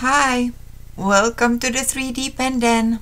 Hi, welcome to the 3D Pen Den.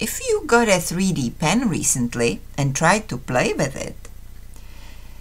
If you got a 3D pen recently and tried to play with it,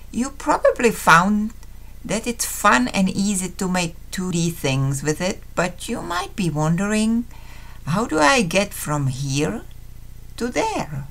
you probably found that it's fun and easy to make 2D things with it, but you might be wondering, how do I get from here to there?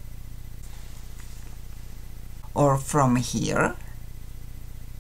Or from here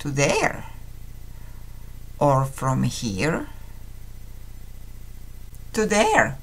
to there? Or from here to there?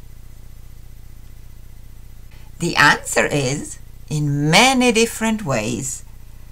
The answer is in many different ways.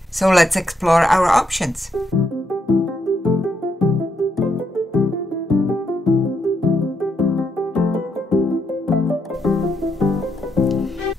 So let's explore our options.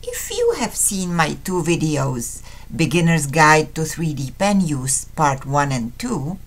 If you have seen my two videos, Beginner's Guide to 3D Pen Use Part 1 and 2,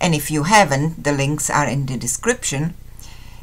and if you haven't, the links are in the description,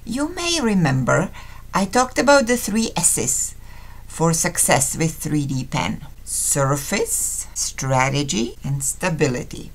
you may remember I talked about the three S's for success with 3D Pen. Surface, strategy, and stability.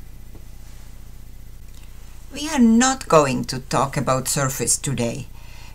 We are not going to talk about Surface today,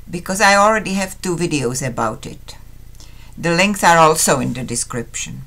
because I already have two videos about it. The links are also in the description.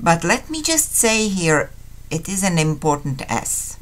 But let me just say here, it is an important S.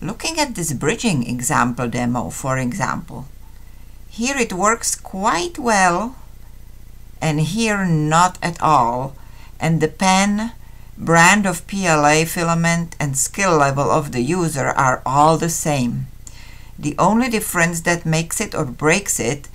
Looking at this bridging example demo, for example, here it works quite well and here not at all and the pen, brand of PLA filament and skill level of the user are all the same. The only difference that makes it or breaks it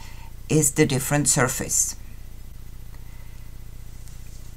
is the different surface.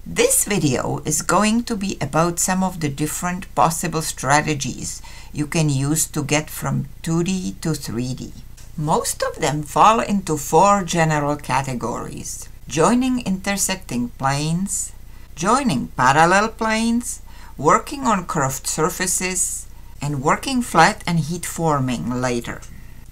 This video is going to be about some of the different possible strategies you can use to get from 2D to 3D. Most of them fall into four general categories. Joining intersecting planes, joining parallel planes, working on curved surfaces, and working flat and heat forming later.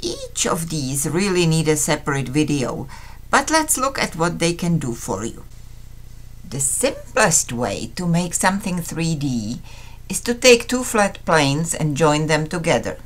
Each of these really need a separate video, but let's look at what they can do for you. The simplest way to make something 3D is to take two flat planes and join them together.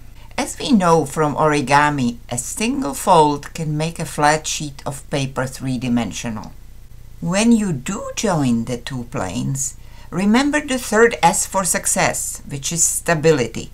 As we know from origami, a single fold can make a flat sheet of paper three-dimensional. When you do join the two planes, remember the third S for success, which is stability,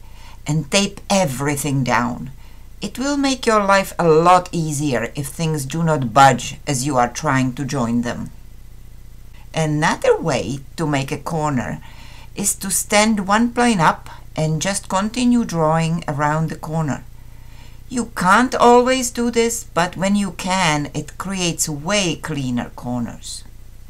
and tape everything down. It will make your life a lot easier if things do not budge as you are trying to join them. Another way to make a corner is to stand one plane up and just continue drawing around the corner. You can't always do this, but when you can, it creates way cleaner corners.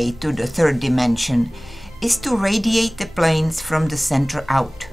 Way to the third dimension is to radiate the planes from the center out.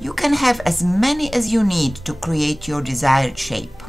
You can have as many as you need to create your desired shape.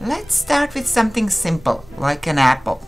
Let's start with something simple, like an apple.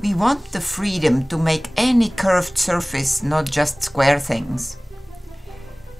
We want the freedom to make any curved surface, not just square things.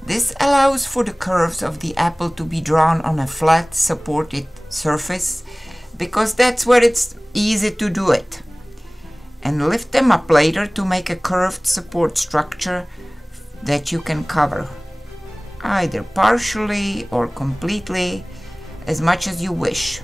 This allows for the curves of the apple to be drawn on a flat, supported surface because that's where it's easy to do it. And lift them up later to make a curved support structure that you can cover, either partially or completely, as much as you wish.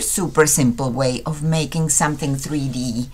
Another super simple way of making something 3D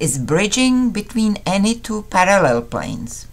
is bridging between any two parallel planes,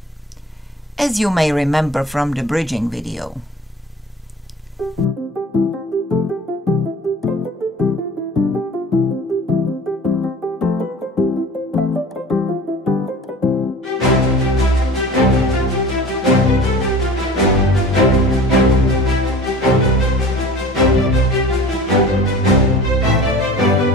as you may remember from the bridging video.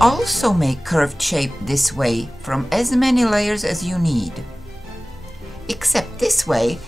Also make curved shape this way from as many layers as you need. Except this way,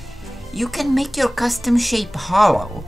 you can make your custom shape hollow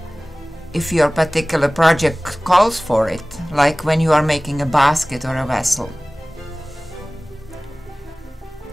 if your particular project calls for it, like when you are making a basket or a vessel.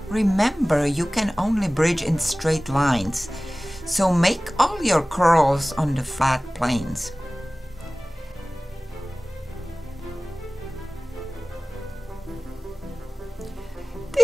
Remember, you can only bridge in straight lines, so make all your curls on the flat planes.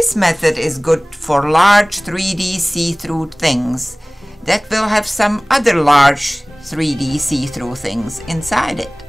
This method is good for large 3D see-through things that will have some other large 3D see-through things inside it.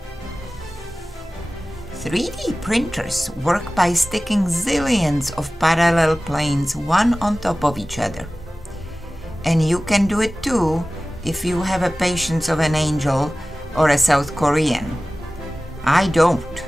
3D printers work by sticking zillions of parallel planes one on top of each other. And you can do it too if you have a patience of an angel or a South Korean. I don't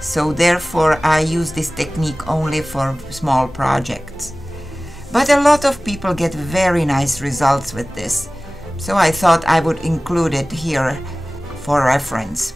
so therefore I use this technique only for small projects. But a lot of people get very nice results with this, so I thought I would include it here for reference.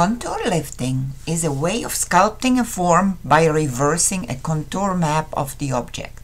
Contour lifting is a way of sculpting a form by reversing a contour map of the object.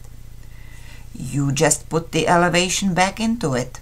You just put the elevation back into it.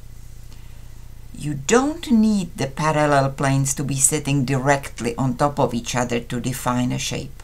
You don't need the parallel planes to be sitting directly on top of each other to define a shape.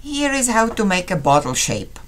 Here is how to make a bottle shape.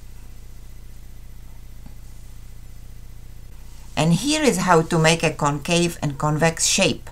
And here is how to make a concave and convex shape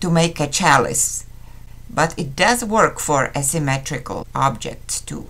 to make a chalice, but it does work for asymmetrical objects too.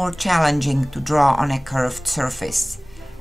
More challenging to draw on a curved surface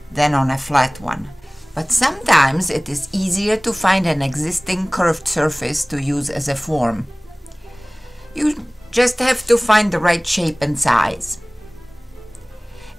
than on a flat one. But sometimes it is easier to find an existing curved surface to use as a form. You just have to find the right shape and size.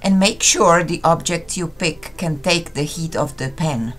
And make sure the object you pick can take the heat of the pen.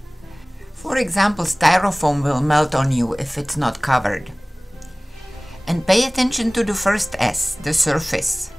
For example, styrofoam will melt on you if it's not covered. And pay attention to the first S, the surface.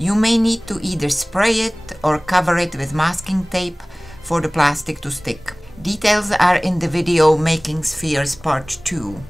You may need to either spray it or cover it with masking tape for the plastic to stick. Details are in the video Making Spheres Part 2.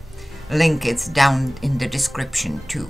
Link is down in the description too.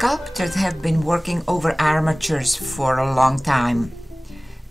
Sculptors have been working over armatures for a long time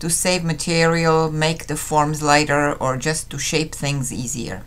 to save material, make the forms lighter, or just to shape things easier.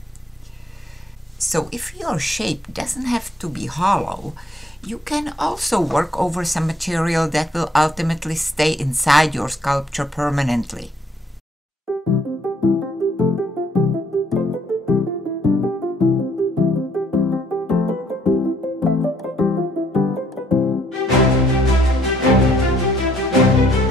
So if your shape doesn't have to be hollow, you can also work over some material that will ultimately stay inside your sculpture permanently.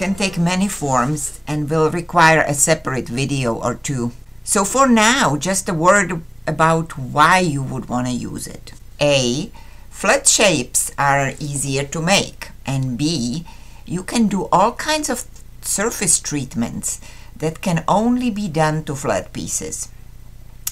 Take many forms and will require a separate video or two. So for now, just a word about why you would want to use it. A. Flat shapes are easier to make. And B. You can do all kinds of surface treatments that can only be done to flat pieces.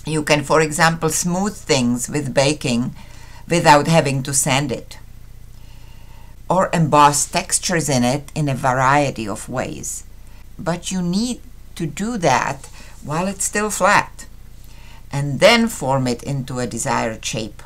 You can, for example, smooth things with baking without having to sand it, or emboss textures in it in a variety of ways. But you need to do that while it's still flat, and then form it into a desired shape.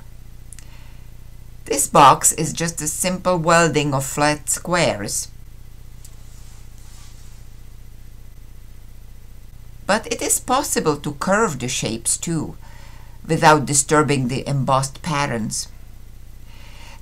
This box is just a simple welding of flat squares but it is possible to curve the shapes too, without disturbing the embossed patterns.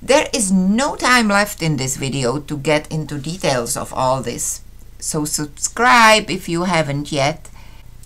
There is no time left in this video to get into details of all this, so subscribe if you haven't yet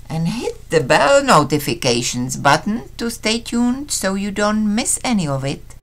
and hit the bell notifications button to stay tuned so you don't miss any of it.